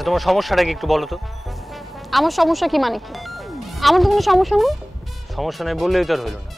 আচ্ছা তোমার সমস্যাটা কি একটু বলো তো। আমার সমস্যা কি মানে কি? আমার তো কোনো সমস্যা নেই। সমস্যা নাই বললেই তো আর হইল না।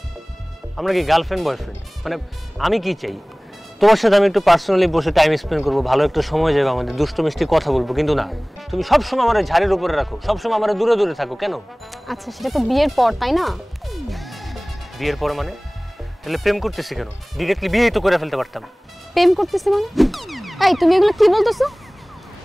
আমরা কি গার্লফ্রেন্ড বয়ফ্রেন্ড মানে আমি কি চাই? তোমার সাথে আমি একটু পার্সোনালি বসে টাইম স্পেন্ড করব ভালো একটা সময় যাবে আমাদের দুষ্ট মিষ্টি কথা বলব কিন্তু না। তুমি সবসময় আমার ঝাড়ের উপরে রাখো সবসময় আমার দূরে দূরে থাকো কেন? আচ্ছা সেটা তো বিয়ের পর তাই না? বিয়ের পর মানে? তাহলে প্রেম করতেছি কেন? ডিরেক্টলি বিয়েই তো করে ফেলতে পারতাম। প্রেম করতেছি মানে? এই তুমি এগুলো কি বলতেছো?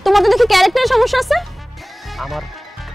তোমার তো দেখি ক্যারেক্টারের সমস্যা আছে? আমার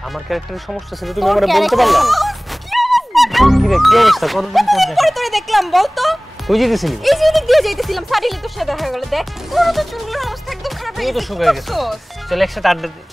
আমার ক্যারেক্টারের সমস্যা ছিল তুমি আমার বলতে পারলা? কি রে কি অবস্থা? কতদিন পর দেখা করে তোরে দেখলাম বলতো? কই যেতেছিলি? এই যে এদিক দিয়ে যাইতেছিলাম সারিলি তোর সাথে দেখা গেল দেখ। তোর তো চুলগুলোর অবস্থা একদম খারাপ হয়ে তুইও তো শুকায়। করছোস? চল একসাথে আড্ডা দিই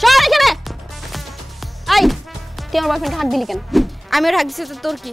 সর এখানে! এই তুই আমার বয়ফ্রেন্ডকে হাত দিলি কেন? আমি ওর হাত দিছি তো তোর কি?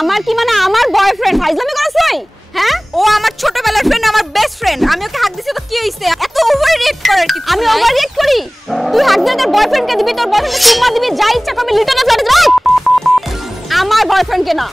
আমার কি মানে আমার বয়ফ্রেন্ড ফাইজলামি করেছই হ্যাঁ আমি ওভার রিয়েক্ট করি? তুই হাত দিয়ে তোর বয়ফ্রেন্ডকে দিবি তোর বয়ফ্রেন্ডকে চুম্মা দিবি যা ইচ্ছা করবি লিটনে ফ্ল্যাটে যাই আমার বয়ফ্রেন্ডকে না।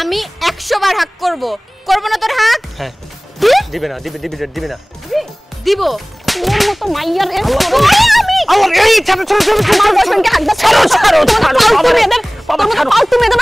আমি 100 বার হাক করব। করব না তোর হাক হ্যাঁ। দিবে না দিবে দিবে দিবে না। দিব? তোর মতো মাইয়ার রে আমি? আমার এই ছাড়ো ছাড়ো ছাড়ো আমার বয়ফ্রেন্ডকে হাত দিচ্ছি ছাড়ো, ছাড়ো, ছাড়ো, বাবা রে। বাবা, ছাড়ো।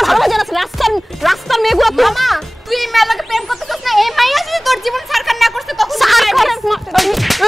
ভালো জানা আছে রাস্তার রাস্তার মেয়েগুলো তুই মামা তুই এই প্রেম করতেছস না? এই মাইয়া যদি তোর জীবন সরকার না করতে তখন সার তুই করে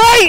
এই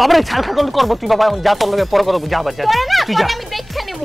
বাবা রে খাকল করব তুই বাবা এখন যা তোর লগে পরে করব যা বাবা যা তুই যা। আমি দেখে নেব।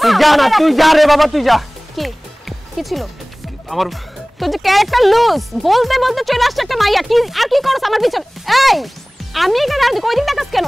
তুই যা না তুই যা রে বাবা তুই যা। কি? কি ছিল? আমার তোর যে ক্যারেক্টার লুজ বলতে বলতে চলে আসছে একটা মাইয়া। কি আর কি করছ আমার পিছনে? এই আমি এখানে আর কই দিন দেখাস কেন?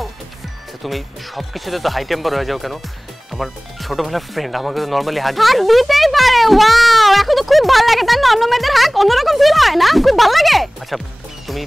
আচ্ছা, তুমি সবকিছুতে তো হাই টেম্পার হয়ে যাও কেন? আমার ছোটবেলার ফ্রেন্ড আমাকে তো নর্মালি হাত হাত দিতেই পারে ওয়াও এখন তো খুব ভালো লাগে তাই না? অন্য মেয়েদের হাত অন্যরকম ফিল হয় না? খুব ভালো লাগে? আচ্ছা তুমি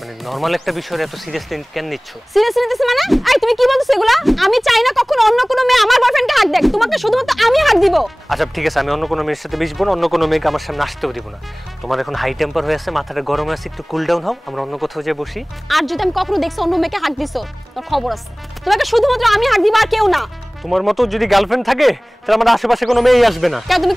মানে নর্মাল একটা বিষয়ে এত সিরিয়াসলি কেন নিচ্ছ? সিরিয়াস নিতেছে মানে? এই তুমি কি বলছো এগুলা? আমি চাই না কখনো অন্য কোনো মেয়ে আমার বয়ফ্রেন্ডকে হাত দেখ তোমাকে শুধুমাত্র আমি হাত দিব। আচ্ছা ঠিক আছে আমি অন্য কোনো মেয়ের সাথে মিশবো না অন্য কোনো মেয়েকে আমার সামনে আসতেও দিব না। তোমার এখন হাই টেম্পার হয়ে আছে মাথাটা গরম আছে একটু কুল ডাউন হও আমরা অন্য কোথাও যেয়ে বসি। আর যদি আমি কখনো দেখছি অন্য মেয়েকে হাত দিছো তোর খবর আছে। তোমাকে শুধুমাত্র আমি হাত দিব আর কেউ না। তোমার মতো যদি গার্লফ্রেন্ড থাকে তাহলে আমার আশেপাশে কোনো মেয়েই আসবে না। কেন তুমি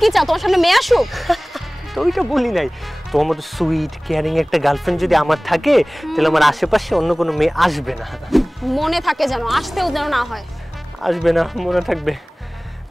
কি চাও তোমার সামনে মেয়ে আসুক? তো ওইটা বলি নাই। তোমার মতো সুইট কেয়ারিং একটা গার্লফ্রেন্ড যদি আমার থাকে তাহলে আমার আশেপাশে অন্য কোনো মেয়ে আসবে না। মনে থাকে যেন আসতেও যেন না হয়। আসবে না মনে থাকবে।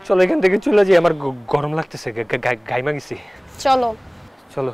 চলো এখান থেকে চলে যাই আমার গরম লাগতেছে গাই গাইমা গেছি চলো। চলো।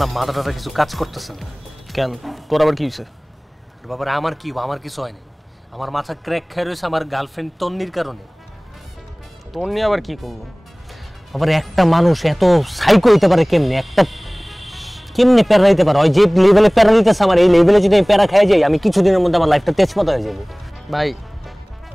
না মাথাটা কিছু কাজ করতেছে না। কেন? তোর আবার কি হয়েছে বাবার আমার কি আমার কিছু হয়নি আমার মাথা ক্র্যাক খেয়ে রয়েছে আমার গার্লফ্রেন্ড তন্নির কারণে। তন্নি আবার কি করব আবার একটা মানুষ এত সাইকো হইতে পারে কেমনে? একটা কেমনে প্যারা দিতে পারে? ওই যে লেভেলে প্যারা দিতেছে আমার এই লেভেলে যদি আমি প্যারা খেয়ে যাই আমি কিছুদিনের মধ্যে আমার লাইফটা তেজপাতা হয়ে যাবে ভাই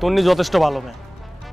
তন্নি যথেষ্ট ভালো মেয়ে।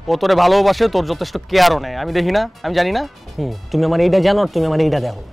ও তোরে ভালোবাসে তোর যথেষ্ট কেয়ারও নেয়। আমি দেখি না? আমি জানি না? হুম তুমি আমার এইটা জানো আর তুমি আমার এইটা দেখো।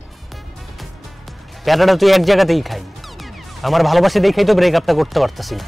প্যারাটা তুই এক জায়গাতেই খাই। আমার ভালোবাসে দেখেই তো ব্রেকআপটা করতে পারতেছি না।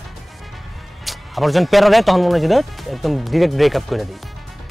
আবার যখন প্যারা দেয় তখন মনে হয় যে একদম ডিরেক্ট ব্রেকআপ করে দিই।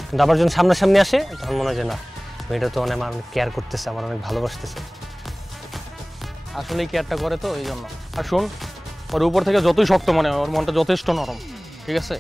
কিন্তু আবার যখন সামনাসামনি আসে তখন মনে হয় যে না মেয়েটা তো অনেক আমার কেয়ার করতেছে আমার অনেক ভালোবাসতেছে। আসলেই কেয়ারটা করে তো এই জন্য। আর শোন ওর উপর থেকে যতই শক্ত মনে হয় ওর মনটা যথেষ্ট নরম ঠিক আছে?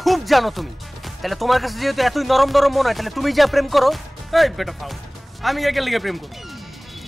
খুব জানো তুমি। তাহলে তোমার কাছে যেহেতু এতই নরম নরম মনে হয় তাহলে তুমি যা প্রেম করো। এই বেটা ফাউ আমি একে লিগে প্রেম করি।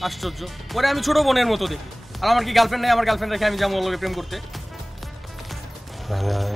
আশ্চর্য। ওরে আমি ছোট বোনের মতো দেখি। আর আমার কি গার্লফ্রেন্ড নেই? আমার গার্লফ্রেন্ড রেখে আমি যাব ওর লগে প্রেম করতে?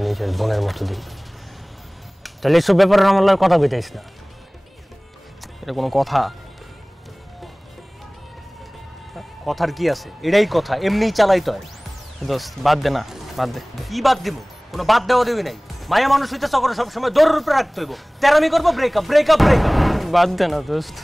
নিজের বোনের মতো দিই তাহলে এসব ব্যাপারে আমার লগে কথা না। এটা কোনো কথা? কথার কি আছে? এটাই কথা এমনিই চালাইতে হয়। দোস্ত বাদ দে না বাদ দে। কি বাদ দিব কোনো বাদ দেওয়া দেবি নাই। মায়া মানুষ হইতে সকলে সবসময় দৌড়ের উপরে রাখতে হইব। তেরামি করব ব্রেকআপ ব্রেকআপ ব্রেকআপ বাদ দে না দোস্ত।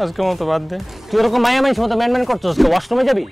আজকের মতো বাদ দে। তুই এরকম মায়া মানুষ মতো ম্যান ম্যান করছিস ওয়াশরুমে যাবি?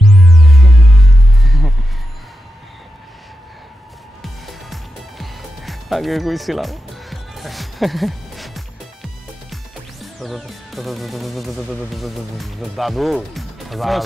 আগে কইছিলাম। বাবু বাবু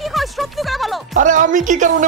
কি হইছ আর আমি কি কারণে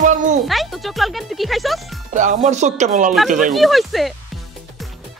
নাই তো চোখ লাল কেন? তুই কি খাইছস? আমার চোখ কেন লাল হইতে আমি যাইবো। কি হইছে?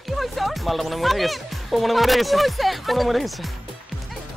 কি হইছে ওর? মালটা মনে মরে গেছে। ও মনে মরে গেছে। মনে মরে গেছে।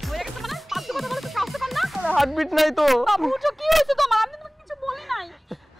হয়ে গেছে মানে? ফালতু কথা বলতে সাহস পান না। হার্টবিট নাই তো। বাবু উঠো কি হইছে তোমার? আমি তোমাকে কিছু বলি নাই।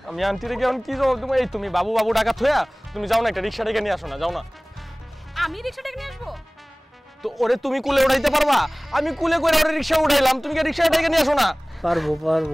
আমি আন্টিরে গিয়ে কি যাব তুমি এই তুমি বাবু বাবু ডাকা থয়া তুমি যাও না একটা রিক্সা ডেকে নিয়ে আসো না যাও না। আমি রিকশাটাকে নিয়ে আসব? তো ওরে তুমি কুলে উঠাইতে পারবা? আমি কুলে করে ওরে রিক্সা উঠাইলাম তুমি কি রিক্সা ডেকে নিয়ে আসো না? পারব পারব।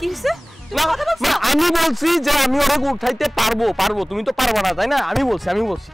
কি হইছে? আমি বলছি যে আমি ওরা উঠাইতে পারব পারব। তুমি তো পারবা না তাই না? আমি বলছি আমি বলছি।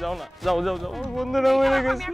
যাও না যাও যাও যাও। বন্ধুরা মরে গেছে।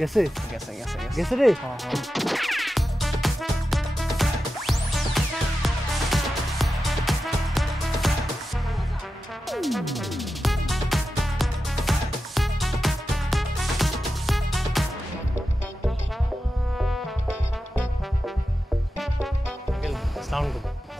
গেছে? গেছে গেছে গেছে। গেছে রে?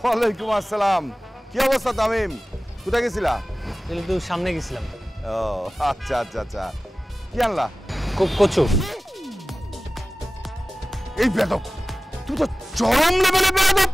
ওয়ালাইকুম আসসালাম। কি অবস্থা তামিম? কোথায় গেছিলা? তো সামনে গেছিলাম। ও আচ্ছা আচ্ছা আচ্ছা। কি আনলা? কচু। এই বেদব তুই তো চরম লেভেলে বেদব।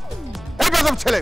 এই বেদব ছেলে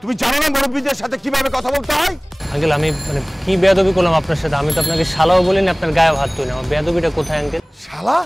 তুমি জানো না মুরব্বীদের সাথে কীভাবে কথা বলতে হয়? আঙ্কেল আমি মানে কি বেয়াদবি করলাম আপনার সাথে? আমি তো আপনাকে শালাও বলিনি আপনার গায়ে হাত তুই না। আমার বেয়াদবিটা কোথায় আঙ্কেল? শালা?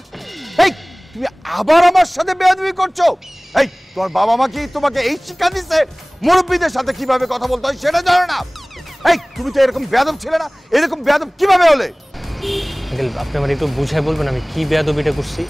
এই তুমি আবার আমার সাথে বেয়াদবি করছ? এই তোমার বাবা মা কি তোমাকে এই শিক্ষা দিছে? মুরব্বীদের সাথে কীভাবে কথা বলতে হয় সেটা জানো না। এই তুমি তো এরকম বেয়াদব ছিলে না। এরকম বেয়াদব কীভাবে হলে? আঙ্কেল আপনি আমার একটু বুঝাই বলবেন আমি কি বেয়াদবিটা করছি?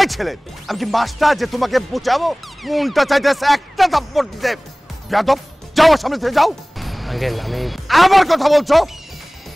এই ছেলে আমি কি মাস্টার যে তোমাকে বুঝাবো? মনটা চাইতেছে একটা থাপ্পড় দিতে। বেয়াদব যাও সামনে থেকে যাও। আঙ্কেল আমি আবার কথা বলছো?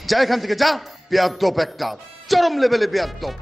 যা এখান থেকে যা বেয়াদব একটা। চরম লেভেলে বেয়াদব।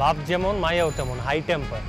বাপ যেমন মায়াও তেমন হাই টেম্পার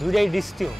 দুইটাই ডিস্টিও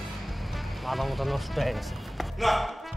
মাথা মতো নষ্ট হয়ে গেছে। না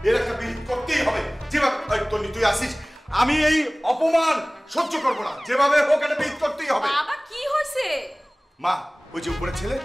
এর একটা বিহিত করতেই হবে। যেভাবে তন্নি তুই আসিস। আমি এই অপমান সহ্য করব না। যেভাবে হোক এটা বিহিত করতেই হবে। বাবা কি হইছে মা ওই যে উপরে ছেলে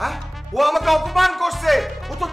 হ্যাঁ। ও আমাকে অপমান করছে। ও তো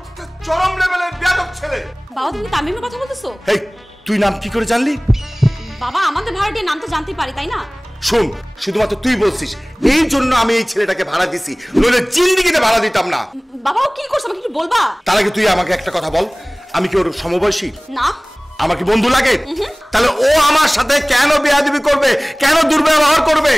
চরম লেভেলের বেয়াদব ছেলে। বাবা তুমি তামিমের কথা বলতেছো? এই তুই নাম কি করে জানলি? বাবা আমাদের ভাড়াটির নাম তো জানতে পারি তাই না? শোন শুধুমাত্র তুই বলছিস এই জন্য আমি এই ছেলেটাকে ভাড়া দিছি। নইলে জিন্দিগিতে ভাড়া দিতাম না। বাবা ও কি করছে আমাকে একটু বলবা? তার আগে তুই আমাকে একটা কথা বল। আমি কি ওর সমবয়সী? না। আমার কি বন্ধু লাগে? তাহলে ও আমার সাথে কেন বেয়াদবি করবে? কেন দুর্ব্যবহার করবে?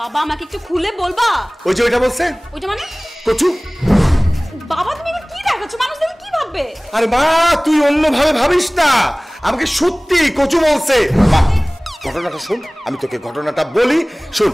বাবা আমাকে একটু খুলে বলবা? ওই যে ওইটা বলছে? ওইটা মানে? কচু। বাবা তুমি কি দেখাচ্ছ? মানুষ দেখলে কি ভাববে? আরে মা তুই অন্যভাবে ভাবিস না। আমাকে সত্যি কচু বলছে। মা ঘটনাটা শুন, আমি তোকে ঘটনাটা বলি, শুন,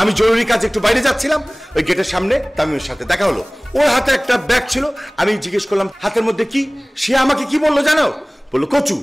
আমি জরুরি কাজ একটু বাইরে যাচ্ছিলাম, ওই গেটের সামনে তামিমের সাথে দেখা হলো। ওর হাতে একটা ব্যাগ ছিল, আমি জিজ্ঞেস করলাম, হাতের মধ্যে কি? সে আমাকে কি বলল জানো? বলল, কচু।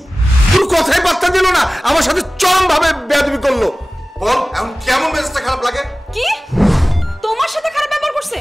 তোর কথাই বার্তা দিল না, আমার সাথে চরম ভাবে বেয়াদবি করল। বল কেমন মেজাজটা খারাপ লাগে? কি? তোমার সাথে খারাপ ব্যবহার করছে?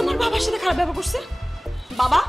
আমার বাবার সাথে খারাপ ব্যবহার করছে? বাবা,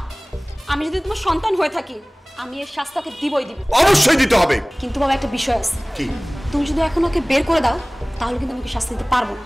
আমি যদি তোমার সন্তান হয়ে থাকি আমি এর শাস্তি ওকে দিবই দিব। অবশ্যই দিতে হবে। কিন্তু বাবা একটা বিষয় আছে। কি? তুমি যদি এখন ওকে বের করে দাও তাহলে কিন্তু আমি ওকে শাস্তি দিতে পারব না।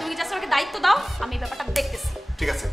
তুমি জাস্ট আমাকে দায়িত্ব দাও আমি ব্যাপারটা দেখতেছি। ঠিক আছে।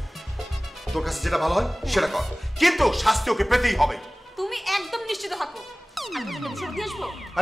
তোর কাছে যেটা ভালো হয় সেটা কর। কিন্তু শাস্তি ওকে পেতেই হবে। তুমি একদম নিশ্চিত থাকো।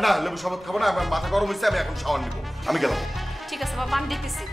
না লেবু শরবত খাব না আমার মাথা গরম হয়েছে আমি এখন শাওয়ার নিবো। আমি গেলাম। ঠিক আছে বাবা আমি দেখতেছি।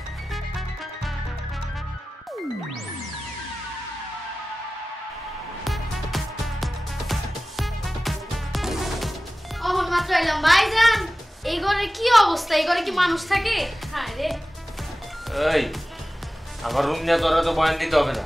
মাত্র এলাম ভাইজান এই ঘরে কি অবস্থা? এই ঘরে কি মানুষ থাকে? হ্যাঁ রে। এই আমার রুম নিয়ে তোরা তো বয়ান দিতে হবে না।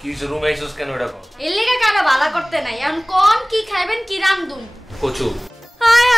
কি রুম কেন এটা কর এর লেগে কারা ভাড়া করতে নাই। এখন কোন কি খাইবেন কি রান্ধুন কচু হায়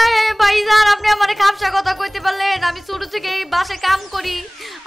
ভাইজান আপনি আমারে খাপসা কথা কইতে পারলেন। আমি ছোট থেকে এই বাসায় কাম করি।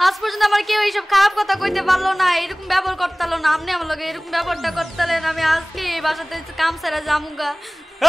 আজ পর্যন্ত আমার কেউ এইসব খারাপ কথা কইতে পারল না। এরকম ব্যবহার করতে পারল না। আপনি আমার লগে এরকম ব্যবহারটা করতে পারলেন আমি আজকে এই বাসাতে কাম সেরা জামুগা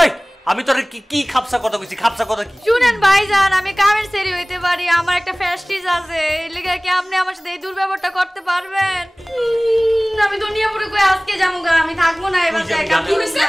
এই আমি তোর কি কি খাপসা কথা কইছি? খাপসা কথা কি? শুনেন ভাইজান আমি কামের সেরি হইতে পারি আমার একটা ফ্যাস্টিজ আছে। এই লেগে কি আপনি আমার সাথে এই দুর্ব্যবহারটা করতে পারবেন? আমি দুনিয়া পুরো কই আজকে যামুগা আমি থাকব না এবার জানি কি হইছে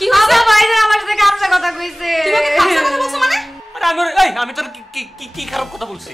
কি হইছে ভাইজান আমার সাথে কামসা কথা কইছে। তুমি ওকে খাপসা কথা বলছো মানে? আরে আমি এই আমি তোর কি- কি- কি কি খারাপ কথা বলছি?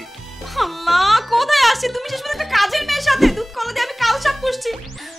আল্লাহ কোথায় আসছি? তুমি শেষ পর্যন্ত কাজের মেয়ের সাথে দুধ কলা দিয়ে আমি কাল সাপ পুষছি।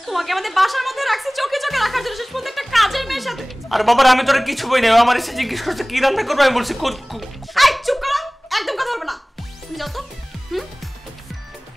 তোমাকে আমাদের বাসার মধ্যে রাখছি চোখে চোখে রাখার জন্য শেষ পর্যন্ত একটা কাজের মেয়ের সাথে। আর বাবার আমি তোর কিছু বই নাই আমার এসে জিজ্ঞেস করছে কি রান্না করব? আমি বলছি কো- চুপ করো একদম কথা বলবে না। তুমি যাও তো হুম?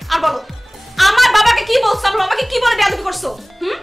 আর বলো আমার বাবাকে কি বলছো? আমার বাবাকে কি বলে বেয়াদবি করছ? হুম?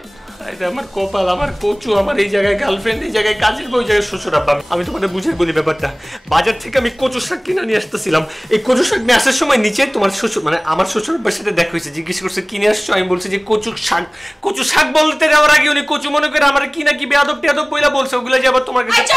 আমার কপাল, আমার কচু, আমার এই জায়গায় গার্লফ্রেন্ড এই জায়গায় কাজের জায়গায় শ্বশুর আব্বা। আমি বুঝে বলি ব্যাপারটা। বাজার থেকে আমি কচু শাক কিনে নিয়ে আসতেছিলাম। এই কচু শাক নিয়ে আসার সময় নিচে তোমার শ্বশুর মানে আমার শ্বশুর আব্বার সাথে দেখা হয়েছে। জিজ্ঞেস করছে, কিনে আসছো? আমি বলছি যে কচু শাক। কচু শাক বলতে যাওয়ার আগে উনি কচু মনে করে আমার কি না কি বেয়াদব টেয়াদব বইলা বলছে, ওগুলো যে আবার তোমার কাছে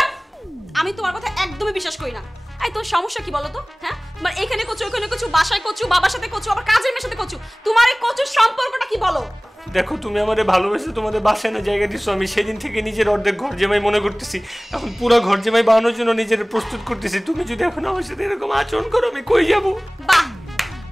আমি তোমার কথা একদমই বিশ্বাস করি না। এই তোর সমস্যা কি বলো তো হ্যাঁ? মানে এখানে কচু, ওখানে কচু, বাসায় কচু, বাবার সাথে কচু, আবার কাজের মেয়ের সাথে কচু। তোমার এই কচুর সম্পর্কটা কি বলো? দেখো তুমি আমাদের ভালোবেসে তোমাদের বাসায় না জায়গা দিচ্ছ আমি সেদিন থেকে নিজের অর্ধেক ঘর জামাই মনে করতেছি। এখন পুরো ঘর জামাই বানানোর জন্য নিজের প্রস্তুত করতেছি। তুমি যদি এখন আমার সাথে এরকম আচরণ করো আমি কই যাব? বাহ!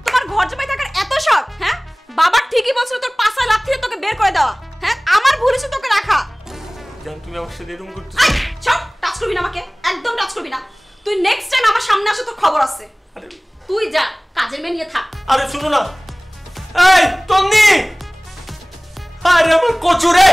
তোমার ঘর জামাই থাকার এত শখ হ্যাঁ? বাবার ঠিকই বলছিল তোর পাশা লাথ তোকে বের করে দেওয়া হ্যাঁ? আমার ভুল হয়েছে তোকে রাখা। জান তুমি আমার সাথে এরকম করতেছো? চল টাচ করবি না আমাকে একদম টাচ করবি না। তুই নেক্সট টাইম আমার সামনে আসো তোর খবর আছে। তুই যা কাজের মেয়ে নিয়ে থাক। আরে শুনো না। এই তন্নি! আরে আমার কচু রে!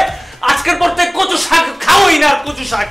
আজকের পর থেকে কচু শাক খাওই না আর কচু শাক।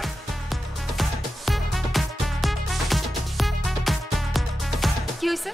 কি হয়েছে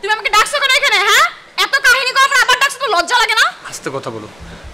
তুমি আমাকে ডাকছো কেন এখানে হ্যাঁ? এত কাহিনী করার পর আবার ডাকছো তো লজ্জা লাগে না? আস্তে কথা বলো।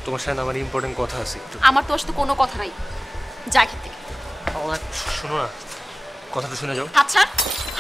তোমার সাথে আমার ইম্পর্টেন্ট কথা আছে একটু। আমার তোর সাথে কোনো কথা নাই। যা এখান থেকে। শোনো না কথাটা শুনে যাও। হাত ছাড়।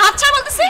হাত ছাড় বলতেছি।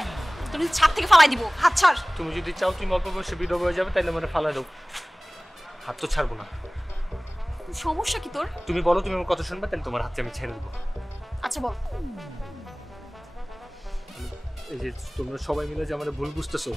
তুমি ছাদ থেকে ফালাই দিব হাত ছাড়। তুমি যদি চাও তুমি অল্প বয়সে বিধবা হয়ে যাবে তাহলে আমার ফালা দাও। হাত তো ছাড়বো না। সমস্যা কি তোর? তুমি বলো তুমি আমার কথা শুনবে তাহলে তোমার হাতে আমি ছেড়ে দেবো। আচ্ছা বল। এই যে তোমরা সবাই মিলে যে আমার ভুল বুঝতেছো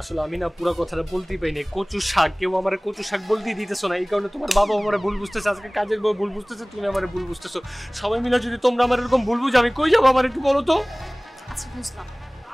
আসলে আমি না পুরো কথাটা বলতেই পাইনি কচু শাক কেউ আমার কচু শাক বলতেই দিতেছো না এই কারণে তোমার বাবা আমার ভুল বুঝতেছে আজকে কাজের বউ ভুল বুঝতেছে তুমি আমার ভুল বুঝতেছো। সবাই মিলে যদি তোমরা আমার এরকম ভুল বুঝো আমি কই যাব আমার একটু বলো তো? আচ্ছা বুঝলাম।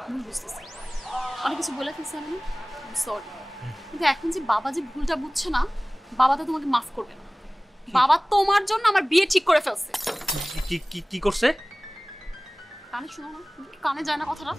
ভুল বুঝতেছি। অনেক কিছু বলে ফেলছি আমি। সরি কিন্তু এখন যে বাবা যে ভুলটা বুঝছে না বাবা তো তোমাকে মাফ করবে না। বাবা তোমার জন্য আমার বিয়ে ঠিক করে ফেলছে। কি- কি কি করছে? কানে শোনো না কানে যায় না কথাটা?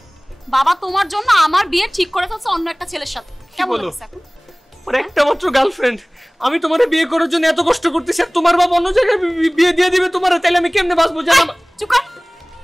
বাবা তোমার জন্য আমার বিয়ে ঠিক করে ফেলছে অন্য একটা ছেলের সাথে। কেমন? লাগছে এখন? আমার একটা মাত্র গার্লফ্রেন্ড আমি তোমার বিয়ে করার জন্য এত কষ্ট করতেছি আর তোমার বাবা অন্য জায়গায় বিয়ে দিয়ে দিবে তোমার তাহলে আমি কেমনে বাঁচবো জানো? চুপ কর।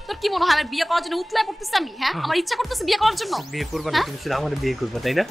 তোর কি মনে হয় আমার বিয়ে করার জন্য উতলায় পড়তেছে আমি হ্যাঁ? আমার ইচ্ছা করতেছে বিয়ে করার জন্য। বিয়ে করবে না হ্যাঁ? তুমি শুধু আমার বিয়ে করবে তাই না?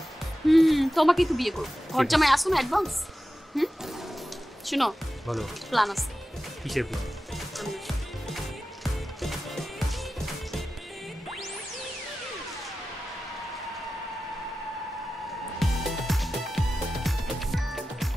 হুম তোমাকেই তো বিয়ে করব। ঘর জামাই আসো না অ্যাডভান্স হুম? শুনো বলো। প্ল্যান আছে। কিসের আসি।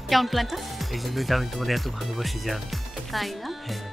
কেমন প্ল্যানটা এই জন্যই তো আমি তোমার এত ভালোবাসি জান। তাই না? হ্যাঁ।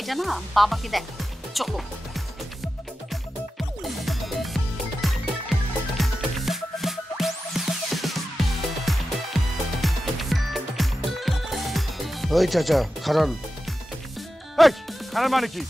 এটা না বাবাকে দেখ চলো। ওই চাচা খারান। এই খারাপ মানে কি?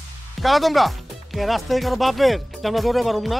কারা তোমরা? কে রাস্তায় কারও বাপের আমরা দৌড়ে পারুম না।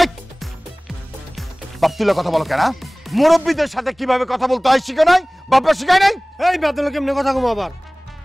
এই! বাপতুলা কথা বলো কেন হ্যাঁ? মুরব্বীদের সাথে কীভাবে কথা বলতে হয় শিখে নাই? বাবা শিখায় নাই? এই বেতলে কেমনে কথা কম আবার?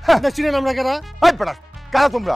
হ্যাঁ। দেখছি না আমরা কেরা? এই পড়া কারা তোমরা?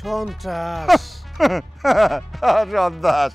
সন্ত্রাস। সন্দাস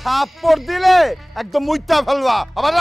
থাপ্পড় দিলে একদম মুইতা ফেলবা। আবার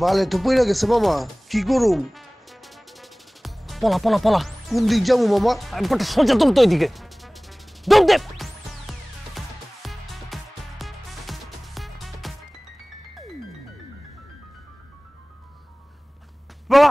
মালে তো পইরা গেছে মামা কি করুম পলা পলা পলা কোন দিক যাব মামা একটা সোজা তুলতো ওইদিকে দে বাবা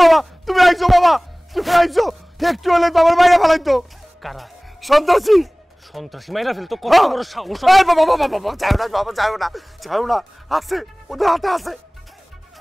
বাবা তুমি আইছো বাবা তুমি আইছো একটু হলে তো আমার বাইরে ফেলাইতো কারা সন্ত্রাসী সন্ত্রাসী মাইরা ফেলতো কত। বড় সাহস বাবা বাবা বাবা যাও না বাবা যাও না যাও না। আছে ওদের হাতে আছে।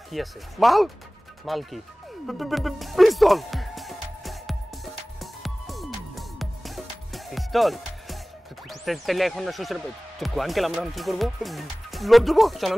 কি আছে? মাল? মাল কি? পিস্তল। পিস্তল? তাহলে এখন না শ্বশুর আঙ্কেল আমরা এখন কি করব? লোড দেবো? চলো,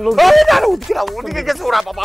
না ওদিকে গেছে ওরা বাবা।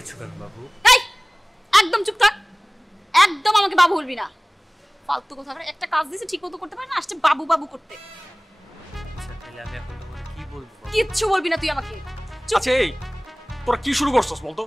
আছো কেন বাবু? এই একদম চুপ থাক। একদম আমাকে বাবু বলবি না। ফালতু কথা একটা কাজ দিছে ঠিক মতো করতে পারে না আসছে বাবু বাবু করতে। আচ্ছা তাহলে আমি এখন তোমাকে কি বলব? কিচ্ছু বলবি না তুই আমাকে। চুপ। আচ্ছা এই তোরা কি শুরু করছস বলতো?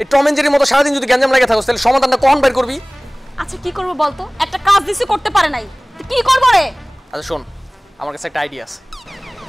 এই টম এন্ড জেরির মতো সারাদিন যদি গ্যাঞ্জাম লাগে থাকস তাহলে সমাধানটা কখন বের করবি? আচ্ছা কি করব বলতো? একটা কাজ দিছে করতে পারে নাই। তো কি করব রে? আচ্ছা শোন আমার কাছে একটা আইডিয়া আছে।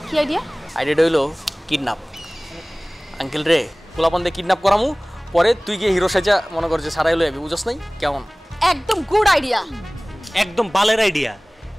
কি আইডিয়া আইডিয়াটা হইল কিডন্যাপ আঙ্কেল রে পোলাপন দিয়ে কিডন্যাপ করামু পরে তুই গিয়ে হিরো সাজা মনে কর যে সারাই লই বুঝছ নাই? কেমন? একদম গুড আইডিয়া একদম বালের আইডিয়া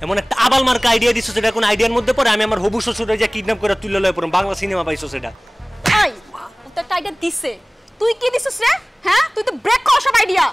এমন একটা আবাল মার্কা আইডিয়া দিছো সেটা কোন আইডিয়ার মধ্যে পড়ে? আমি আমার হবু শ্বশুরে যা কিডন্যাপ করে তুলে লয়ে পড়লাম বাংলা সিনেমা পাইছো সেটা। আই ও তো একটা আইডিয়া দিছে। তুই কি দিছিস রে? হ্যাঁ? তুই তো ব্রেক কর সব আইডিয়া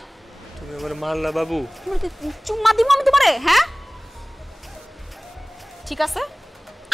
তুমি আমার মারলা বাবু। চুম্মা দিব আমি তোমারে? হ্যাঁ? ঠিক আছে?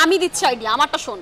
আমি দিচ্ছি আইডিয়া আমারটা শোন।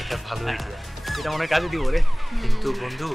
এটা ভালো আইডিয়া এটা মনে হয় কাজে দিব রে। কিন্তু বন্ধু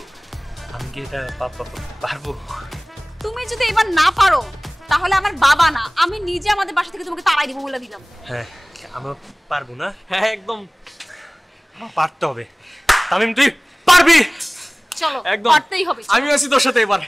আমি কি এটা পারব? তুমি যদি এবার না পারো তাহলে আমার বাবা না। আমি নিজে আমাদের বাসা থেকে তোমাকে তাড়াই দিব বলে দিলাম। হ্যাঁ আমি পারব না? হ্যাঁ একদম। পারতে হবে। তামিম তুই পারবি? চলো একদম। পারতেই হবে। আমি আছি তোর সাথে এবার।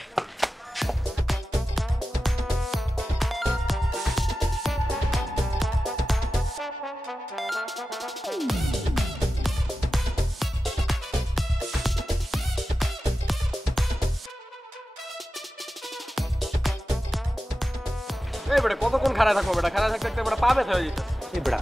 হয়ে যেত বেড়া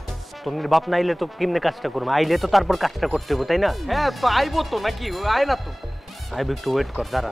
বাপ না আইলে তো কেমনে কাজটা করব? আইলে তো তারপর কাজটা করতে হবে তাই না? হ্যাঁ তো আইবো তো নাকি? আয় না তো। আইবি একটু ওয়েট কর দাঁড়া।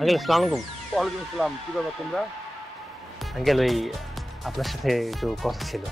আঙ্কেল আসসালামু আলাইকুম। ওয়ালাইকুম আসসালাম কি ব্যাপার তোমরা? আঙ্কেল ওই আপনার সাথে একটু কথা ছিল।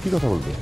কি কথা বলবে?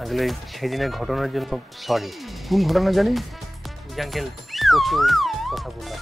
আঙ্কেল ওই সেদিনের ঘটনার জন্য সরি কোন ঘটনা জানি? আঙ্কেল প্রচুর কথা বললাম।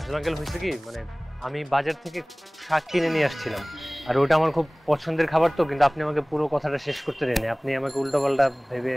আসলে আঙ্কেল হয়েছে কি মানে আমি বাজার থেকে শাক কিনে নিয়ে আসছিলাম। আর ওটা আমার খুব পছন্দের খাবার তো কিন্তু আপনি আমাকে পুরো কথাটা শেষ করতে দেননি আপনি আমাকে উল্টোপাল্টা ভেবে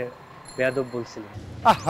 বেয়াদব বলছিলেন।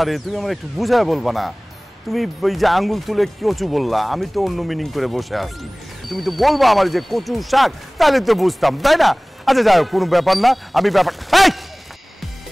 আরে তুমি আমার একটু বুঝায় বলবা না। তুমি ওই যে আঙ্গুল তুলে কচু বললা আমি তো অন্য মিনিং করে বসে আছি। তুমি তো বলবা আমার যে কচু শাক তাহলে তো বুঝতাম তাই না? আচ্ছা যাই হোক, কোনো ব্যাপার না আমি ব্যাপার এই!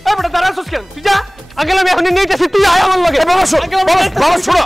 এই বেটা দাঁড়া আসছিস কেন? তুই যা। আঙ্কেল আমি এখন নিয়ে যাচ্ছি তুই আয় আমার লগে। এ বাবা শোনো বাবা বাবা শোনো।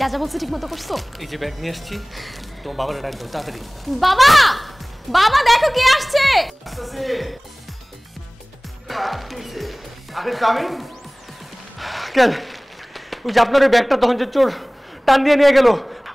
যা যা বলছি ঠিক মতো করছ? এই যে ব্যাগ নিয়ে আসছি তোমার বাবার ডাক দাও তাড়াতাড়ি। বাবা! বাবা দেখো কে আসছে! আরে তামিম। আঙ্কেল ওই যে আপনার ওই ব্যাগটা তখন যে চোর টান দিয়ে নিয়ে গেল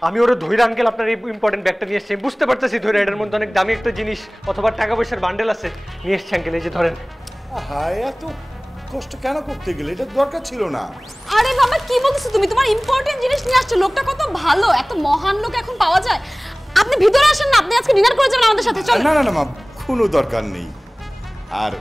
আমি ওরে ধৈর্য আঙ্কেল আপনার এই ইম্পর্টেন্ট ব্যাগটা নিয়ে এসেছি। বুঝতে পারতেছি ধৈর্য এটার মধ্যে অনেক দামি একটা জিনিস অথবা টাকা পয়সার বান্ডেল আছে। নিয়ে এসছি আঙ্কেল এই যে ধরেন। হায় এত কষ্ট কেন করতে গেলে? এটা দরকার ছিল না। আরে বাবা কি বলছো তুমি? তোমার ইম্পর্টেন্ট জিনিস নিয়ে আসছো লোকটা কত ভালো এত মহান লোক এখন পাওয়া যায়। আপনি ভিতরে আসেন না আপনি আজকে ডিনার করে যাবেন আমাদের সাথে চলো না না না মা কোনো দরকার নেই। আর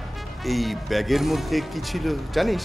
এই ব্যাগের মধ্যে কি ছিল জানিস?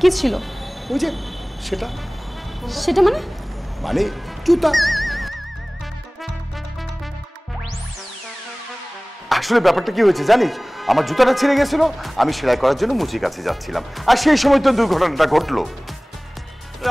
কি ছিল? ওই যে সেটা। সেটা মানে? মানে জুতা। আসলে ব্যাপারটা কি হয়েছে জানিস? আমার জুতাটা ছিঁড়ে গেছিল আমি সেলাই করার জন্য মুচির কাছে যাচ্ছিলাম। আর সেই সময় তো দুর্ঘটনাটা ঘটলো।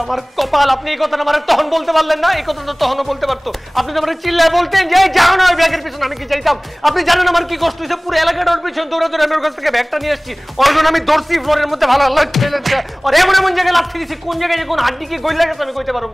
আমার কপাল, আপনি এই কথাটা আমার তখন বলতে পারলেন না, এই কথাটা তখনও বলতে পারতো। আপনি তো আমার চিল্লায় বলতেন যে যাও না ওই ব্যাগের পিছনে, আমি কি চাইতাম? আপনি জানেন আমার কি কষ্ট হয়েছে? পুরো এলাকাটার পিছনে দৌড়ে দৌড়ে আমি ওর কাছ থেকে ব্যাগটা নিয়ে এসেছি। ওর জন্য আমি দর্শি ফ্লোরের মধ্যে ভালো আল্লাহ ঠেলেছে আর এমন এমন জায়গায় লাথি দিছি কোন জায়গায় কোন হাড্ডি কি গইলা গেছে আমি কইতে পারব।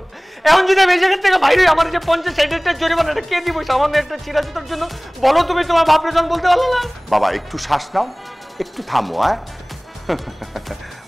এখন যদি আমি এই জায়গা থেকে বাইরে আমার যে পঞ্চাশ ষাট একটা এটা কে দিব সামান্য একটা চিরা জুতার জন্য? বলো তুমি তোমার বাপরে যখন বলতে পারল না। বাবা, একটু শ্বাস নাও, একটু থামো হ্যাঁ?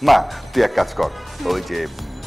মা, তুই এক কাজ কর, ওই যে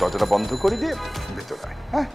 দরজাটা বন্ধ করে দিয়ে ভেতরে আয়। হ্যাঁ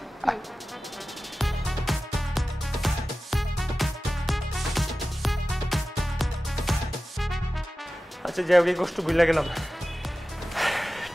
আচ্ছা যাই কষ্টগুলা গেলাম।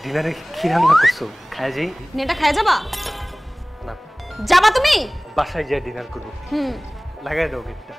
ডিনারে কি রান্না করছ? খায় যাই নেটা খায় যাবা? না। যাবা তুমি? বাসায় যাই ডিনার করব। হুম। লাগাই দাও গেটটা।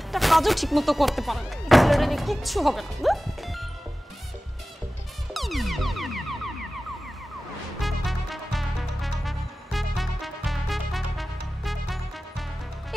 একটা কাজও ঠিক মতো করতে পারে না। ছেলেটা কিচ্ছু হবে না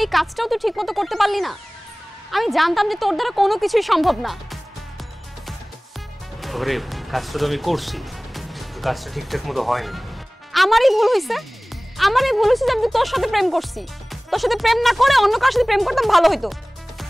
এই কাজটাও তুই ঠিকমতো করতে পারলি না। আমি জানতাম যে তোর দ্বারা কোনো কিছুই সম্ভব না। ওরে কাজটা তো আমি করছি। কাজটা ঠিকঠাক মতো হয়নি। আমারই ভুল হয়েছে আমারই ভুল হয়েছে যে আমি তোর সাথে প্রেম করছি। তোর সাথে প্রেম না করে অন্য কারোর সাথে প্রেম করতাম ভালো হতো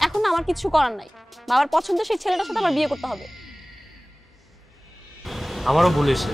এখন আমার কিছু করার নাই। বাবার পছন্দ সেই ছেলেটার সাথে আমার বিয়ে করতে হবে। আমারও বলেছে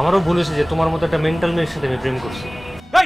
আমারও বলেছে যে তোমার মতো একটা মেন্টাল মেয়ের সাথে আমি প্রেম করছি।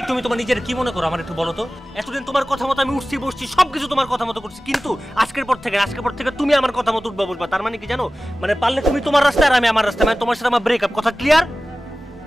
তুমি তোমার নিজের কি মনে করো? আমার একটু বলো তো। এতদিন তোমার কথা মতো আমি উঠছি বসছি সবকিছু তোমার কথা মতো করছি। কিন্তু আজকের পর থেকে আজকের পর থেকে তুমি আমার কথা মতো উঠবা বলবা। তার মানে কি জানো? মানে পারলে তুমি তোমার রাস্তায় আর আমি আমার রাস্তায়। মানে তোমার সাথে আমার ব্রেকআপ কথা ক্লিয়ার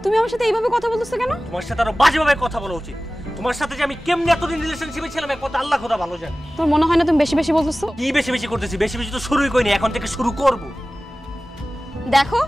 তুমি আমার সাথে এইভাবে কথা বলতেছো কেন? তোমার সাথে আরও বাজেভাবে কথা বলা উচিত। তোমার সাথে যে আমি কেমনি এতদিন রিলেশনশিপে ছিলাম এক কথা আল্লাহ কথা ভালো জানে। তোর মনে হয় না তুমি বেশি বেশি বলতেছো? কি বেশি বেশি করতেছি? বেশি বেশি তো শুরুই করিনি এখন থেকে শুরু করব। দেখো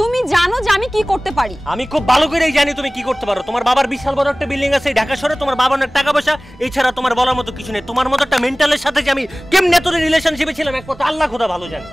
তুমি জানো যে আমি কি করতে পারি? আমি খুব ভালো করেই জানি তুমি কি করতে পারো। তোমার বাবার বিশাল বড় একটা বিল্ডিং আছে ঢাকা শহরে তোমার বাবার অনেক টাকা পয়সা এছাড়া তোমার বলার মতো কিছু নেই। তোমার মতো একটা মেন্টালের সাথে যে আমি কেমনে এত রিলেশনশিপে ছিলাম এক কথা আল্লাহ খোদা ভালো জানে।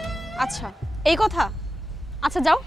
আচ্ছা এই কথা? আচ্ছা যাও।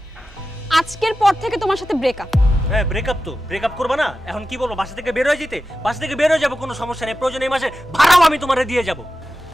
আজকের পর থেকে তোমার সাথে ব্রেকআপ হ্যাঁ ব্রেকআপ তো। ব্রেকআপ করবা না? এখন কি বলব বাসা থেকে বের হয়ে যেতে? বাসা থেকে বের হয়ে যাব কোনো সমস্যা নেই। প্রয়োজন এই মাসে ভাড়াও আমি তোমারে দিয়ে যাব।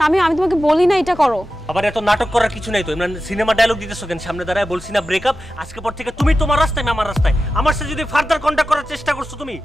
আমি আমি তোমাকে বলি না এটা করো। আবার এত নাটক করার কিছু নাই তো? ইমরান সিনেমা ডায়লগ দিতেছো কেন? সামনে দাঁড়ায় বলছি না ব্রেকআপ আজকে পর থেকে তুমি তোমার রাস্তায় আমি আমার রাস্তায়। আমার সাথে যদি ফার্দার কন্টাক্ট করার চেষ্টা করছ তুমি।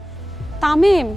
তামিম।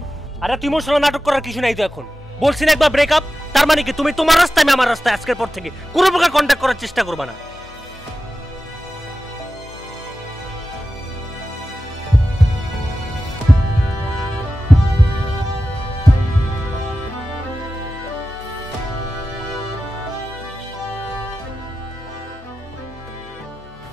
আরে তুই ইমোশনাল নাটক করার কিছু নাই তো এখন? বলছি না একবার ব্রেকআপ তার মানে কি? তুমি তোমার রাস্তায় আমি আমার রাস্তায় আজকের পর থেকে কোনো প্রকার কন্টাক্ট করার চেষ্টা করবা না।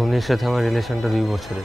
তনির সাথে আমার রিলেশনটা দুই বছরের।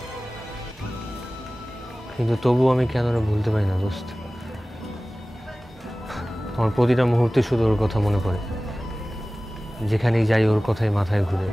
কিন্তু তবুও আমি কেন ভুলতে পারি না, দোস্ত? আমার প্রতিটা মুহূর্তে শুধু ওর কথা মনে পড়ে। যেখানেই যাই, ওর কথাই মাথায় ঘুরে।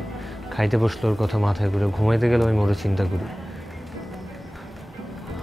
খাইতে বসলে ওর কথা মাথায় ঘুরে। ঘুমাইতে গেলে আমি মরে চিন্তা করি।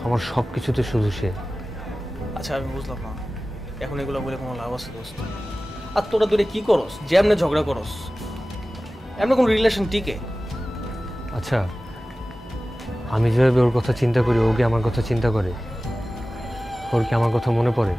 আমার সব কিছুতে শুধু সে। আচ্ছা আমি বুঝলাম না। এখন এগুলো বলে কোনো লাভ আছে, দোস্ত? আর তোরা দূরে কি করস? যেমনে ঝগড়া করস। এমন কোনো রিলেশন টিকে? আচ্ছা আমি যেভাবে ওর কথা চিন্তা করি ও কি আমার কথা চিন্তা করে? ওর কি আমার কথা মনে পড়ে?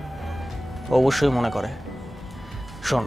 অবশ্যই মনে করে। শোন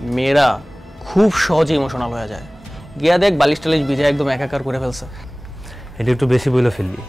মেয়েরা খুব সহজে ইমোশনাল হয়ে যায়। গিয়া দেখ বালিশ টালিশ ভিজে একদম একাকার করে ফেলছে। এটা একটু বেশি বলে ফেললি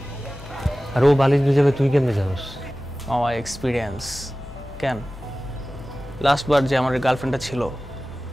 আর ও বালিশ বুঝাবে তুই কেমনে জানোস? আমার এক্সপিরিয়েন্স কেন? লাস্টবার যে আমার গার্লফ্রেন্ডটা ছিল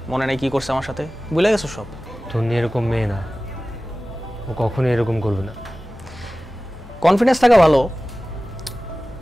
মনে নেই কী করছে আমার সাথে? ভুলে গেছো সব? তোর নিয়ে এরকম মেয়ে না। ও কখনো এরকম করবে না। কনফিডেন্স থাকা ভালো।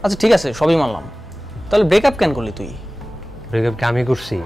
আচ্ছা ঠিক আছে সবই মানলাম। তাহলে ব্রেকআপ কেন করলি তুই? ব্রেকআপ ব্রেকআপকে আমি করছি?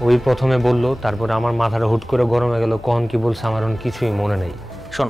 ওই প্রথমে বলল তারপরে আমার মাথাটা হুট করে গরম হয়ে গেল কখন কি বলছে আমার কিছুই মনে নেই। শোন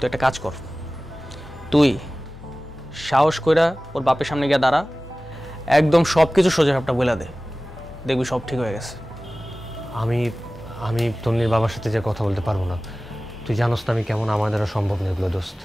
তুই একটা কাজ কর। তুই সাহস কইরা ওর বাপের সামনে গিয়ে দাঁড়া একদম সব কিছু সোজা সাপটা বলে দে। দেখবি সব ঠিক হয়ে গেছে। আমি আমি তন্নির বাবার সাথে যে কথা বলতে পারব না তুই জানোস না আমি কেমন আমার দ্বারা সম্ভব না এগুলো দোস্ত।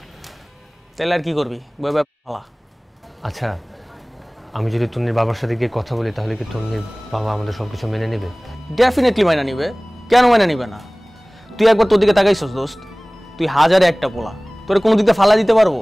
তাহলে আর কি করবি? বই ফালা আচ্ছা আমি যদি তন্নির বাবার সাথে গিয়ে কথা বলি তাহলে কি তন্নির বাবা আমাদের সব কিছু মেনে নেবে? ডেফিনেটলি মাইনা নিবে। কেন মাইনা নিবে না? তুই একবার তোর দিকে তাকাইছস দোস্ত। তুই হাজারে একটা পোলা। তোর কোনো দিকে ফালা দিতে পারব?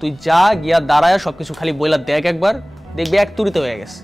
তুই যা গিয়া দাঁড়ায় সব কিছু খালি বইলা দেখ একবার দেখবি এক তুরিতে হয়ে গেছে।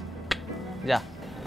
যা।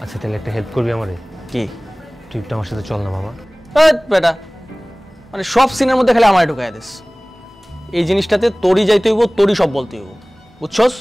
আচ্ছা তাহলে একটা হেল্প করবি আমারে? কি? তুই একটু আমার সাথে চল না মামা। বেটা মানে সব সিনের মধ্যে খালি আমার ঢুকাই দিস। এই জিনিসটাতে তরি যাইতে হইব তরি সব বলতে হইব। বুঝছস?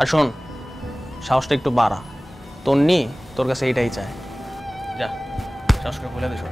আর শোন, সাহসটা একটু বাড়া। তোর নি তোর কাছে এইটাই চায় যা সাহস করে বলে দিস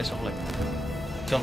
এসব চল।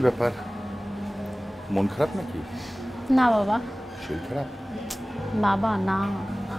কি ব্যাপার? মন খারাপ নাকি? না বাবা। শরীর খারাপ? বাবা না।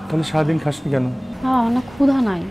তাহলে সারাদিন খাসনি কেন? বাবা না ক্ষুধা নাই।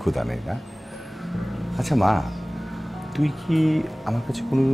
ক্ষুধা নেই না? আচ্ছা মা তুই কি আমার কাছে কোনো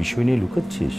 বিষয় নিয়ে লুকাচ্ছিস?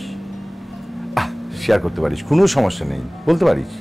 শেয়ার করতে পারিস কোনো সমস্যা নেই বলতে পারিস?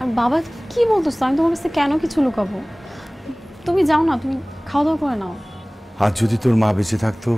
আর বাবা কি বলতেছো? আমি তোমার কাছে কেন কিছু লুকাবো? তুমি যাও না তুমি খাওয়া দাওয়া করে নাও। আর যদি তোর মা বেঁচে থাকতো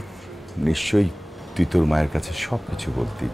নিশ্চয়ই তুই তোর মায়ের কাছে সব কিছু বলতি।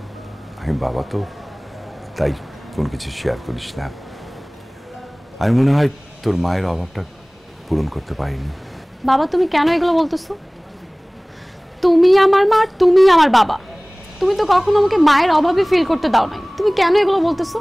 আমি বাবা তো তাই কোনো কিছু শেয়ার করিস না। আমি মনে হয় তোর মায়ের অভাবটা পূরণ করতে পারিনি। বাবা তুমি কেন এগুলো বলতেছো? তুমি আমার মা আর তুমি আমার বাবা। তুমি তো কখনো আমাকে মায়ের অভাবে ফিল করতে দাও নাই। তুমি কেন এগুলো বলতেছো?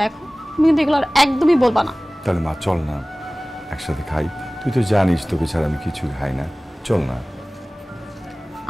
দেখো তুমি কিন্তু এগুলো আর একদমই বলবা না। তাহলে মা চল না একসাথে খাই। তুই তো জানিস তোকে ছাড়া আমি কিছু খাই না। চল না।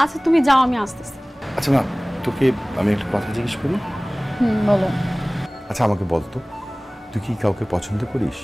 আচ্ছা তুমি যাও আমি আসতেছি। আচ্ছা মা তোকে আমি একটা কথা জিজ্ঞেস করি? হুম বলো। আচ্ছা আমাকে বলতো তুই কি কাউকে পছন্দ করিস?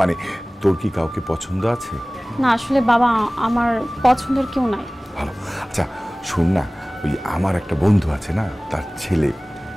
মানে তোর কি কাউকে পছন্দ আছে? না আসলে বাবা আমার পছন্দের কেউ নাই। ভালো। আচ্ছা শোন না ওই আমার একটা বন্ধু আছে না তার ছেলে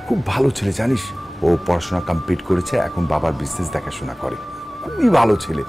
খুব ভালো ছেলে জানিস? ও পড়াশোনা কমপ্লিট করেছে এখন বাবার বিজনেস দেখাশোনা করে। খুবই ভালো ছেলে।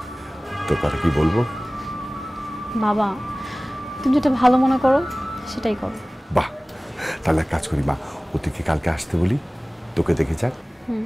তোর কথা কি বলব? বাবা তুমি যেটা ভালো মনে করো? সেটাই কর। বাহ তাহলে এক কাজ করি মা ওদেরকে কালকে আসতে বলি তোকে দেখে যাক। হুম।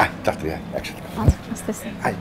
আয় তাড়াতাড়ি আয় একসাথে। আয় আচ্ছা আয়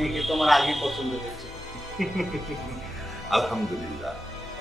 মেয়েকে তোমার আগে পছন্দ হয়েছে? আলহামদুলিল্লাহ।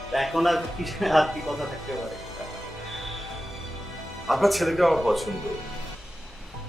তা এখন আর কি আর কি কথা থাকতে পারে? আপনার ছেলেকে আমার পছন্দ।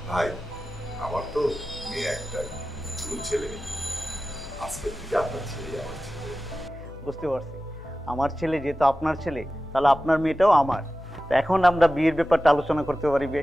ভাই আমার তো মেয়ে একটাই ছেলে। আজকের থেকে আপনার ছেলে আমার ছেলে। বুঝতে পারছি। আমার ছেলে যেহেতু আপনার ছেলে তাহলে আপনার মেয়েটাও আমার। তা এখন আমরা বিয়ের ব্যাপারটা আলোচনা করতে পারিবে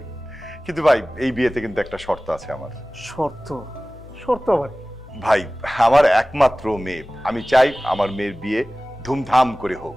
কিন্তু ভাই এই বিয়েতে কিন্তু একটা শর্ত আছে আমার। শর্ত? শর্ত আবার কি? ভাই আমার একমাত্র মেয়ে। আমি চাই আমার মেয়ের বিয়ে ধুমধাম করে হোক।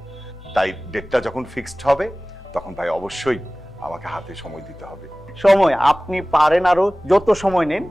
তাই ডেটটা যখন ফিক্সড হবে তখন ভাই অবশ্যই আমাকে হাতে সময় দিতে হবে। সময় আপনি পারেন আরও যত সময় নেন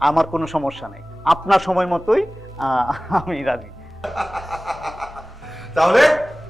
আমার কোনো সমস্যা নেই। আপনার সময় মতোই আহ, আমি রাজি। তাহলে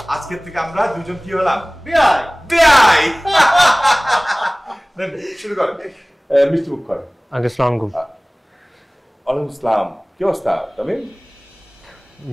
আজকের থেকে আমরা দুজন কি হলাম? বিয়াই বিয়াই নেন, শুরু করেন। মিষ্টি মুখ করেন আগে সালাম আলাইকুম ওয়ালাইকুম ইসলাম কি অবস্থা তামিম?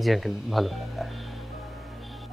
জি আঙ্কেল ভালো।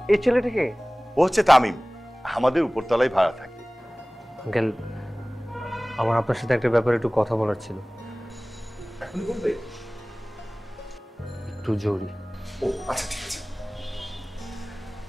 এই ছেলেটাকে? ও হচ্ছে তামিম আমাদের উপরতলায় ভাড়া থাকে। আঙ্কেল আমার আপনার সাথে একটা ব্যাপারে একটু কথা বলার ছিল। এখনই বলবে? একটু জরুরি। ও আচ্ছা ঠিক আছে।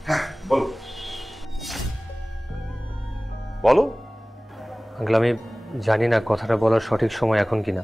হ্যাঁ বলো। বলো। আঙ্কেল আমি জানি না কথাটা বলার সঠিক সময় এখন কিনা।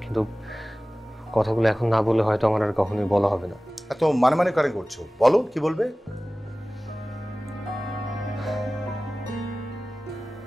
কিন্তু কথাগুলো এখন না বলে হয়তো আমার আর কখনোই বলা হবে না। এত মানে মানে করে করছ? বলো কি বলবে?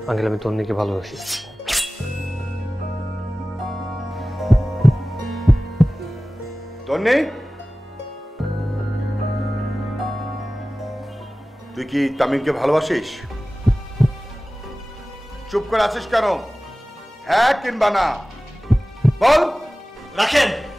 আঙ্কেল আমি তন্নিকে ভালোবাসি। তন্নি? তুই কি তামিমকে ভালোবাসিস? চুপ করে আছিস কেন? হ্যাঁ কিংবা না? বল। রাখেন।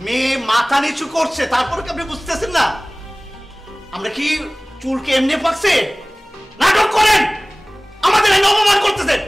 মেয়ে মাথা নিচু করছে, তারপরে কি আপনি বুঝতেছেন না? আমরা কি চুলকে এমনি পাকছে? নাটক করেন! আমাদের এনে অপমান করতেছেন।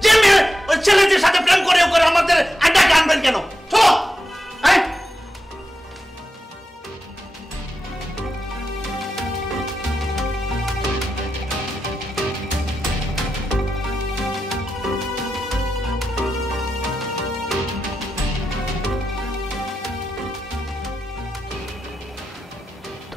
যে মেয়ে ওই ছেলেদের সাথে প্রেম করে করে আমাদের আড্ডাকে আনবেন কেন? চলো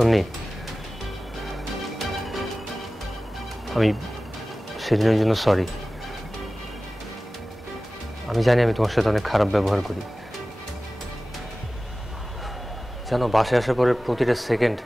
তন্নি আমি সেদিনের জন্য সরি আমি জানি আমি তোমার সাথে অনেক খারাপ ব্যবহার করি। জানো, বাসায় আসার পরে প্রতিটা সেকেন্ড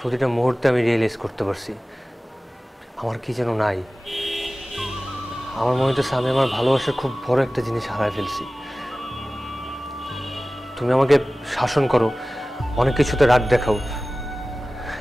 প্রতিটা মুহূর্তে আমি রিয়েলাইজ করতে পারছি, আমার কি যেন নাই। আমার মনে হচ্ছে আমি আমার ভালোবাসার খুব বড় একটা জিনিস হারায় ফেলছি। তুমি আমাকে শাসন করো, অনেক কিছুতে রাগ দেখাও।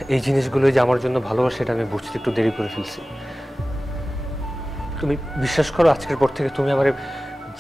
এই জিনিসগুলো যে আমার জন্য ভালোবাসা এটা আমি বুঝতে একটু দেরি করে ফেলছি। তুমি বিশ্বাস করো, আজকের পর থেকে তুমি আমার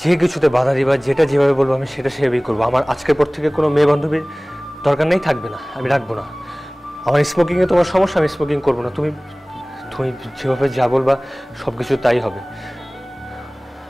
যে কিছুতে বাধা দিবা, যেটা যেভাবে বলব আমি সেটা সেভাবেই করব। আমার আজকের পর থেকে কোনো মেয়ে বান্ধবীর দরকার নেই, থাকবে না, আমি রাখব না। আমার স্মোকিংয়ে তোমার সমস্যা, আমি স্মোকিং করব না। তুমি তুমি যেভাবে যা বলবা সব কিছু তাই হবে।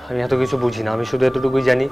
আমি এত কিছু বুঝি না, আমি শুধু এতটুকুই জানি,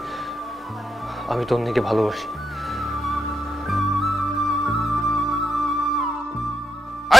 আমি তন্নিকে ভালোবাসি।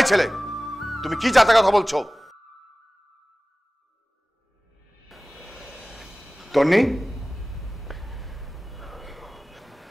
আই ছেলে? তুমি কি যাতা কথা বলছো? তন্নি?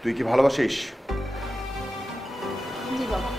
তুই কি ভালোবাসিস? জি বাবা।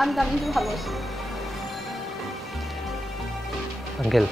আমি তামিমকে ভালোবাসি। আঙ্কেল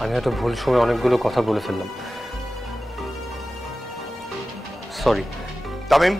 আমি হয়তো ভুল সময় অনেকগুলো কথা বলে ফেললাম। সরি তামিম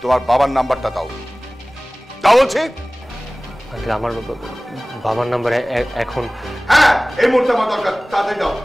তোমার বাবার নাম্বারটা দাও। দাও বলছি? আঙ্কেল আমার বাবা- বাবার নাম্বারে এখন হ্যাঁ এই মুহূর্তে আমার দরকার তাড়াতাড়ি দাও।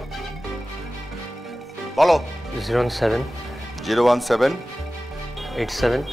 বলো। Zero seven. Zero one seven. Eight seven.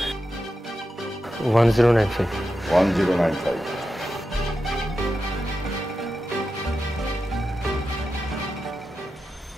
One zero nine five. One zero nine five.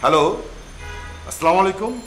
Hello আসসালামু আলাইকুম।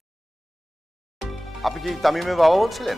আপনি কি তামিমের বাবা বলছিলেন?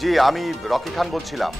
জি, আমি রকি খান বলছিলাম।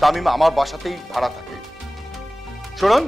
তামিম আমার বাসাতেই ভাড়া থাকে। শুনুন,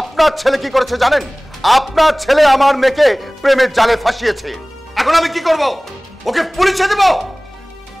আপনার ছেলে কি করেছে জানেন? আপনার ছেলে আমার মেয়েকে প্রেমের জালে ফাঁসিয়েছে। এখন আমি কি করব? ওকে পুলিশে দেব?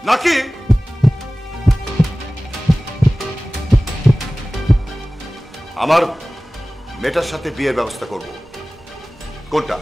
নাকি? আমার মেয়েটার সাথে বিয়ের ব্যবস্থা করব। কোনটা?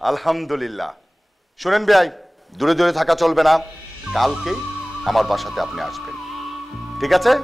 আলহামদুলিল্লাহ। শুনেন ভাই দূরে দূরে থাকা চলবে না। কালকেই আমার বাসাতে আপনি আসবেন। ঠিক আছে?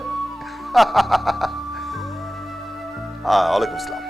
হ্যাঁ ওয়ালাইকুম আসসালাম।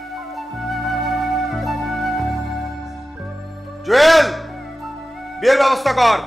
জুয়েল বিয়ের ব্যবস্থা কর।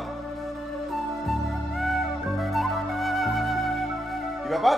কি ব্যাপার?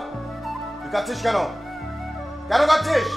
তুই কেন? কেন কাচ্ছিস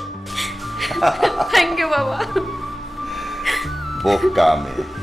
থ্যাংক ইউ বাবা। বোকা মেয়ে।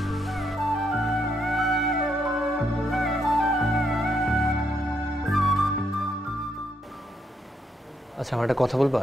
আচ্ছা আমার একটা কথা বলবা?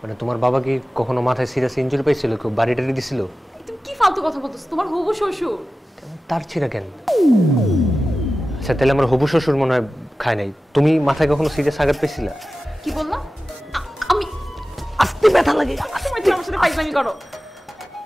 মানে তোমার বাবা কি কখনো মাথায় সিরিয়াস ইঞ্জুরি পাইছিল? কেউ বাড়ি টাড়ি দিছিল? তুমি কি ফালতু কথা বলতেছো? তোমার হবু শ্বশুর। তার ছিঁড়া কেন? আচ্ছা তাহলে আমার হবু শ্বশুর মনে হয় খায় নাই। তুমি মাথায় কখনো সিরিয়াস আঘাত পেয়েছিলা কি বললা? আমি আস্তে ব্যথা লাগে। তুমি আমার সাথে ফাইজলামি করো।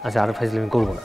আচ্ছা আর ফাইজলামি করব না।